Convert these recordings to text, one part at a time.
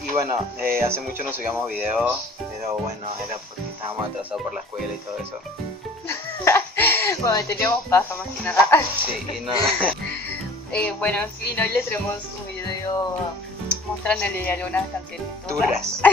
Y bueno, eh, hace mucho no subíamos videos, pero bueno, era porque estábamos atrasados por la escuela y todo eso. bueno, teníamos paja más que nada. Sí, y no. Eh, bueno, sí, hoy le traemos un video mostrándole algunas canciones. Turras.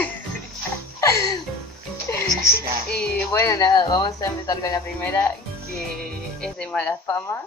y bueno, nada, vamos a empezar con la primera, que es de mala fama,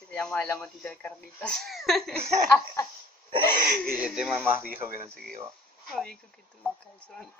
que se llama La motito de Carlitos. Y el tema es más viejo que no sé qué. Más viejo que tu calzón.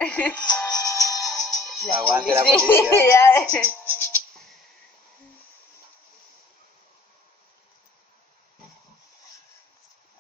Aguante la publicidad.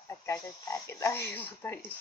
Acá ya está, que también está bien.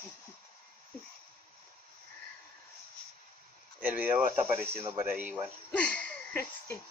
El video está apareciendo por ahí igual. sí.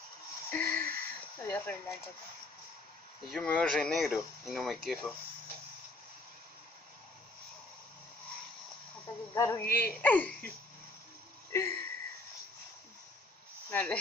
Lo voy a re blanco. Y yo me veo re negro y no me quejo. Hasta que cargué. Dale.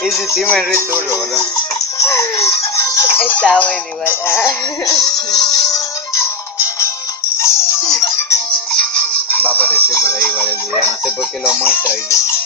Ese tema es re turro, boludo. Está bueno igual. Va a aparecer por ahí igual el video, no sé por qué lo muestra. ¿viste?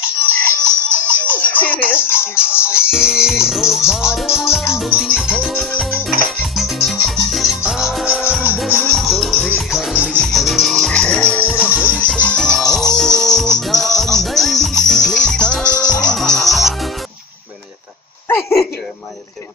El tema.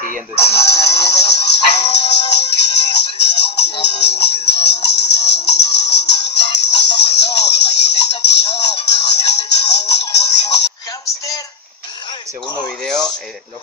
Siguiente tema. Segundo video, eh, los.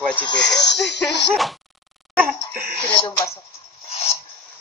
Tírate un paso.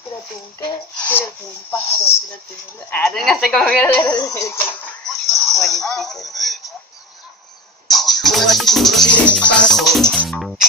Tírate un qué, tírate un paso, tírate un... Ah, no sé cómo mierda Buenísimo. Los guachiturros tiren paso.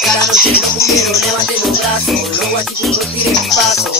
Cada noche los cumbieros levanten los brazos. Los tiren paso.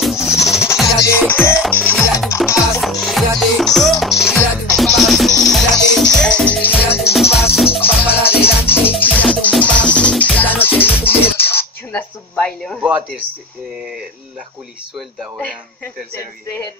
Tírate, tírate un paso. Tírate, tírate un paso. Tírate, tírate un paso. Va para adelante, tírate un paso. Esta noche cumbieros. ¿Qué onda baile? Eh, las culis sueltas, weón. Tercer. Tercer.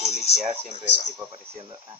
Publicidad siempre tipo apareciendo. Ah.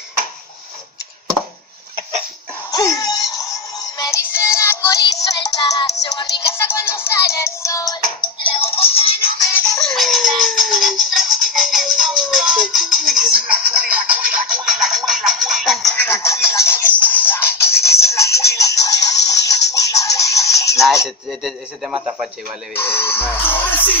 Nah, ese, ese, ese tema está facha igual, es, es nuevo. Ahora sí.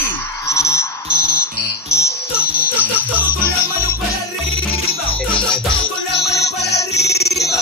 Todo con la mano para arriba. Tan- Con la mano para arriba.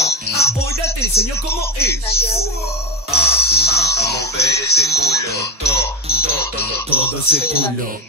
Ahora te enseño cómo es. A mover ese culo. Todo, todo, todo, todo ese culo.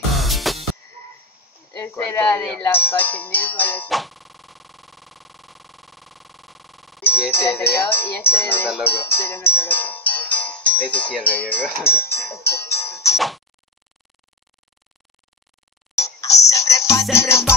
Ese ¿Cuál era de la paquinés o algo así. Y ese Era es de y este de, los. Ese sí es re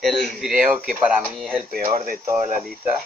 El video que para mí es el peor de toda la lista.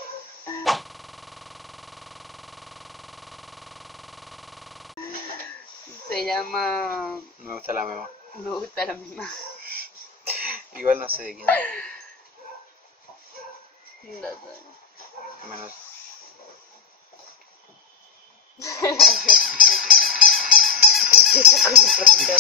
se llama... Me gusta la memo. Me gusta la misma. Igual no sé de quién. No sé. Menos. Empieza con un poquito de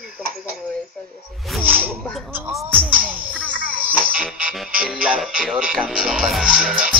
Me compré como de eso, yo siento que- Es la peor canción para encierrar.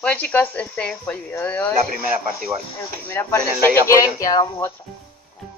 Bueno chicos, este fue el video de hoy. La primera parte igual. La primera parte. Denle Si like, que quieren que hagamos otra.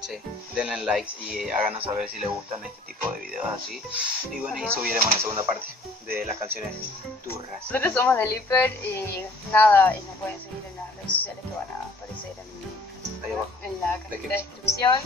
Sí, denle likes y háganos saber si les gustan este tipo de videos así. Y bueno, y subiremos la segunda parte de las canciones turras. Nosotros somos del Hiper y nada, y nos pueden seguir en las redes sociales que van a aparecer en, Ahí en la Descripción. descripción.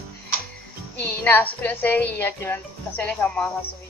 Y nada, suscríbanse y activen las notificaciones que vamos a subir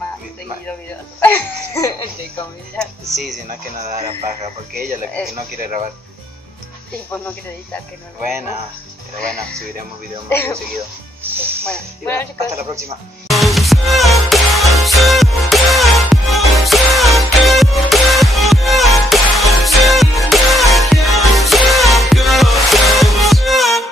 más Mi- seguido videos. Entre comillas. Sí, si no es que nos da la paja, porque ella la que Eh. no quiere grabar. Y pues no quiero editar que no Bueno, pero bueno, subiremos videos más seguido. Bueno, Y bueno bueno, chicos. hasta la próxima.